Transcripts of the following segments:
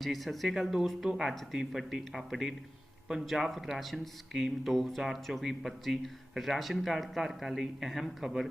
ਜੀ, ਸਤਿ ਸ਼੍ਰੀ ਅਕਾਲ ਦੋਸਤੋ। ਅੱਜ ਦੀ ਵੱਡੀ update Punjab ration scheme 2024-25 ration card ਧਾਰਕਾਂ ਲਈ ਅਹਿਮ ਖਬਰ।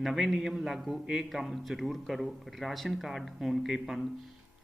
ਨਵੇਂ ਨਿਯਮ ਲਾਗੂ, ਇਹ ਕੰਮ ਜ਼ਰੂਰ ਕਰੋ। ਰਾਸ਼ਨ ਕਾਰਡ ਹੋਣਗੇ ਬੰਦ।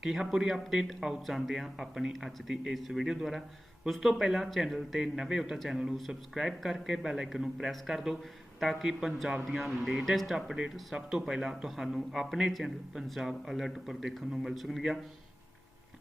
ਕੀ ਹੈ ਪੂਰੀ ਅਪਡੇਟ ਆਓ ਜਾਂਦੇ ਹਾਂ ਆਪਣੀ ਅੱਜ ਦੀ ਇਸ ਵੀਡੀਓ ਦੁਆਰਾ। ਉਸ ਤੋਂ ਪਹਿਲਾਂ ਚੈਨਲ ਤੇ ਨਵੇਂ ਹੋ ਤਾਂ ਚੈਨਲ ਨੂੰ ਸਬਸਕ੍ਰਾਈਬ ਕਰਕੇ ਬੈਲ ਆਈਕਨ ਨੂੰ ਪ੍ਰੈਸ ਕਰ ਦਿਓ ਤਾਂ ਕਿ ਪੰਜਾਬ ਦੀਆਂ ਲੇਟੈਸਟ ਅਪਡੇਟ ਸਭ ਤੋਂ ਪਹਿਲਾਂ ਤੁਹਾਨੂੰ ਆਪਣੇ ਚੈਨਲ ਪੰਜਾਬ ਅਲਰਟ ਉੱਪਰ ਦੇਖਣ ਨੂੰ ਮਿਲ ਸਕਣਗੀਆਂ।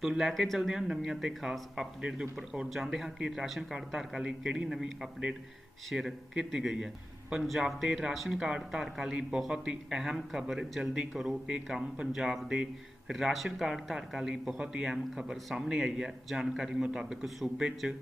ਤੋਂ ਲੈ ਕੇ ਚੱਲਦੇ ਹਾਂ ਨਵੀਆਂ ਤੇ ਖਾਸ ਅਪਡੇਟ ਦੇ ਉੱਪਰ ਔਰ ਜਾਣਦੇ ਹਾਂ ਕਿ ਰਾਸ਼ਨ ਕਾਰਡ ਧਾਰਕਾਂ ਲਈ ਕਿਹੜੀ ਨਵੀਂ ਅਪਡੇਟ ਸ਼ੇਅਰ ਕੀਤੀ ਗਈ ਹੈ। ਪੰਜਾਬ ਦੇ ਰਾਸ਼ਨ ਕਾਰਡ ਧਾਰਕਾਂ ਲਈ ਬਹੁਤ ਹੀ ਅਹਿਮ ਖਬਰ, ਜਲਦੀ ਕਰੋ ਇਹ ਕੰਮ। ਪੰਜਾਬ ਦੇ ਰਾਸ਼ਨ ਕਾਰਡ ਧਾਰਕਾਂ ਲਈ ਬਹੁਤ ਹੀ ਅਹਿਮ ਖਬਰ ਸਾਹਮਣੇ ਆਈ ਹੈ। ਜਾਣਕਾਰੀ ਮੁਤਾਬਕ ਸੂਬੇ 'ਚ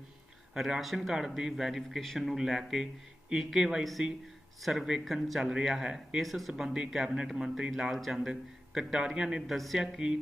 ਰਾਸ਼ਨ ਕਾਰਡ ਦੀ ਵੈਰੀਫਿਕੇਸ਼ਨ ਨੂੰ ਲੈ ਕੇ ਈਕੇਵਾਈਸੀ ਸਰਵੇਖਣ ਚੱਲ ਰਿਹਾ ਹੈ। ਇਸ ਸੰਬੰਧੀ ਕੈਬਨਿਟ ਮੰਤਰੀ ਲਾਲ ਚੰਦ ਕਟਾਰੀਆ ਨੇ ਦੱਸਿਆ ਕਿ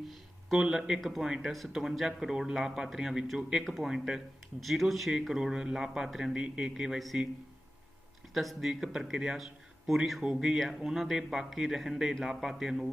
ਕੁੱਲ 1.57 ਕਰੋੜ ਲਾਭਪਾਤਰੀਆਂ ਵਿੱਚੋਂ 1.06 ਕਰੋੜ ਲਾਭਪਾਤਰੀਆਂ ਦੀ ਏਕੇਵਾਈਸੀ ਤਸਦੀਕ ਪ੍ਰਕਿਰਿਆ ਪੂਰੀ ਹੋ ਗਈ ਹੈ। ਉਹਨਾਂ ਦੇ ਬਾਕੀ ਰਹਿਣ ਦੇ ਲਾਭਪਾਤਰੀਆਂ ਨੂੰ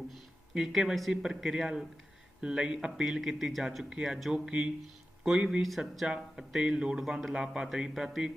ਈਕੇਵਾਈਸੀ ਪ੍ਰਕਿਰਿਆ ਲਈ ਅਪੀਲ ਕੀਤੀ ਜਾ ਚੁੱਕੀ ਹੈ, ਜੋ ਕਿ ਕੋਈ ਵੀ ਸੱਚਾ ਅਤੇ ਲੋੜਵੰਦ ਲਾਭਪਾਤਰੀ ਪ੍ਰਤੀ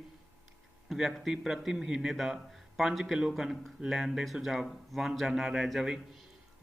ਵਿਅਕਤੀ ਪ੍ਰਤੀ ਮਹੀਨੇ ਦਾ 5 ਕਿਲੋ ਕਣਕ ਲੈਣ ਦੇ ਸੁਝਾਅ ਵਾਂਝਾਨਾ ਰਹਿ ਜਾਵੇ।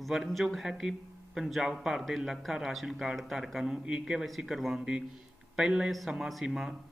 ਵਰਨਯੋਗ ਹੈ ਕਿ ਪੰਜਾਬ ਭਰ ਦੇ ਲੱਖਾਂ ਰਾਸ਼ਨ ਕਾਰਡ ਧਾਰਕਾਂ ਨੂੰ ਈਕੇਵਾਈਸੀ ਕਰਵਾਉਣ ਦੀ ਪਹਿਲੇ ਸਮਾਂ ਸੀਮਾ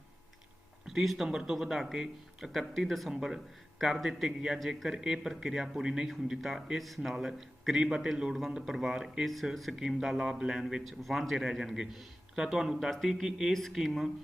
30 ਸਤੰਬਰ ਤੋਂ ਵਧਾ ਕੇ 31 ਦਸੰਬਰ ਕਰ ਦਿੱਤੀ ਗਈ ਹੈ ਜੇਕਰ ਇਹ ਪ੍ਰਕਿਰਿਆ ਪੂਰੀ ਨਹੀਂ ਹੁੰਦੀ ਤਾਂ ਇਸ ਨਾਲ ਗਰੀਬ ਅਤੇ ਲੋੜਵੰਦ ਪਰਿਵਾਰ ਇਸ ਸਕੀਮ ਦਾ ਲਾਭ ਲੈਣ ਵਿੱਚ ਵਾਂਝੇ ਰਹਿ ਜਾਣਗੇ। ਤਾਂ ਤੁਹਾਨੂੰ ਦੱਸਦੀ ਕਿ ਇਹ ਸਕੀਮ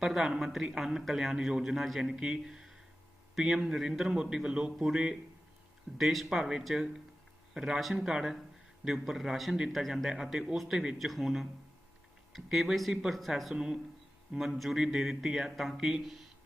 ਪ੍ਰਧਾਨ ਮੰਤਰੀ ਅੰਨ ਕਲਿਆਣ ਯੋਜਨਾ ਯਾਨੀ ਕਿ ਪੀਐਮ ਨਰਿੰਦਰ ਮੋਦੀ ਵੱਲੋਂ ਪੂਰੇ ਦੇਸ਼ ਭਰ ਵਿੱਚ ਰਾਸ਼ਨ ਕਾਰਡ ਦੇ ਉੱਪਰ ਰਾਸ਼ਨ ਦਿੱਤਾ ਜਾਂਦਾ ਹੈ ਅਤੇ ਉਸ ਦੇ ਵਿੱਚ ਹੁਣ ਕੇਵਾਈਸੀ ਪ੍ਰੋਸੈਸ ਨੂੰ ਮਨਜ਼ੂਰੀ ਦੇ ਦਿੱਤੀ ਹੈ ਤਾਂ ਕਿ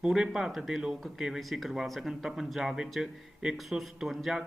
ਪੂਰੇ ਭਾਰਤ ਦੇ ਲੋਕ ਕੇਵਾਈਸੀ ਕਰਵਾ ਸਕਣ। ਤਾਂ ਪੰਜਾਬ ਵਿੱਚ 157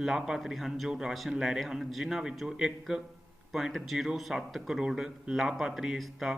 ਲਾਭਪਾਤਰੀ ਹਨ ਜੋ ਰਾਸ਼ਨ ਲੈ ਰਹੇ ਹਨ, ਜਿਨ੍ਹਾਂ ਵਿੱਚੋਂ 1.07 ਕਰੋੜ ਲਾਭਪਾਤਰੀ ਇਸ ਦਾ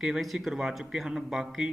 ਕੇਵਾਈਸੀ ਕਰਵਾ ਚੁੱਕੇ ਹਨ। ਬਾਕੀ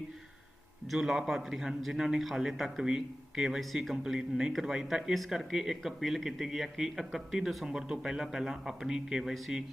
ਜੋ ਲਾਭਪਾਤਰੀ ਹਨ, ਜਿਨ੍ਹਾਂ ਨੇ ਹਾਲੇ ਤੱਕ ਵੀ ਕੇਵਾਈਸੀ ਕੰਪਲੀਟ ਨਹੀਂ ਕਰਵਾਈ, ਤਾਂ ਇਸ ਕਰਕੇ ਇੱਕ ਅਪੀਲ ਕੀਤੀ ਗਈ ਹੈ ਕਿ 31 ਦਸੰਬਰ ਤੋਂ ਪਹਿਲਾਂ ਪਹਿਲਾਂ ਆਪਣੀ ਕੇਵਾਈਸੀ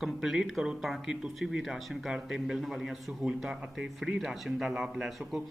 ਕੰਪਲੀਟ ਕਰੋ ਤਾਂ ਕਿ ਤੁਸੀਂ ਵੀ ਰਾਸ਼ਨ ਕਾਰਡ ਤੇ ਮਿਲਣ ਵਾਲੀਆਂ ਸਹੂਲਤਾਂ ਅਤੇ ਫ੍ਰੀ ਰਾਸ਼ਨ ਦਾ ਲਾਭ ਲੈ ਸਕੋ।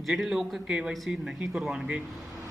ਜਿਹੜੇ ਲੋਕ ਕੇਵਾਈਸੀ ਨਹੀਂ ਕਰਵਾਉਣਗੇ,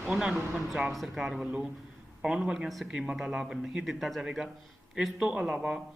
ਉਹਨਾਂ ਨੂੰ ਪੰਜਾਬ ਸਰਕਾਰ ਵੱਲੋਂ ਆਉਣ ਵਾਲੀਆਂ ਸਕੀਮਾਂ ਦਾ ਲਾਭ ਨਹੀਂ ਦਿੱਤਾ ਜਾਵੇਗਾ। ਇਸ ਤੋਂ ਇਲਾਵਾ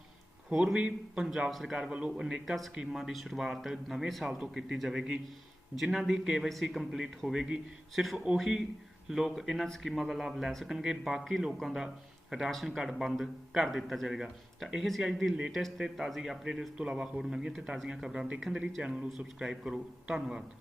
ਹੋਰ ਵੀ ਪੰਜਾਬ ਸਰਕਾਰ ਵੱਲੋਂ ਅਨੇਕਾਂ ਸਕੀਮਾਂ ਦੀ ਸ਼ੁਰੂਆਤ ਨਵੇਂ ਸਾਲ ਤੋਂ ਕੀਤੀ ਜਾਵੇਗੀ। ਜਿਨ੍ਹਾਂ ਦੀ ਕੇਵਾਈਸੀ ਕੰਪਲੀਟ ਹੋਵੇਗੀ, ਸਿਰਫ ਉਹੀ ਲੋਕ ਇਹਨਾਂ ਸਕੀਮਾਂ ਦਾ ਲਾਭ ਲੈ ਸਕਣਗੇ, ਬਾਕੀ ਲੋਕਾਂ ਦਾ ਰਾਸ਼ਨ ਕਾਰਡ ਬੰਦ ਕਰ ਦਿੱਤਾ ਜਾਵੇਗਾ ਤਾਂ ਇਹ ਸੀ ਅੱਜ ਦੀ ਲੇਟੈਸਟ ਤੇ ਤਾਜ਼ੀ ਅਪਡੇਟ ਇਸ ਤੋਂ ਇਲਾਵਾ ਹੋਰ ਨਵੀਆਂ ਤੇ ਤਾਜ਼ੀਆਂ ਖਬਰਾਂ ਦੇਖਣ ਦੇ ਲਈ ਚੈਨਲ ਨੂੰ ਸਬਸਕ੍ਰਾਈਬ ਕਰੋ। ਧੰਨਵਾਦ।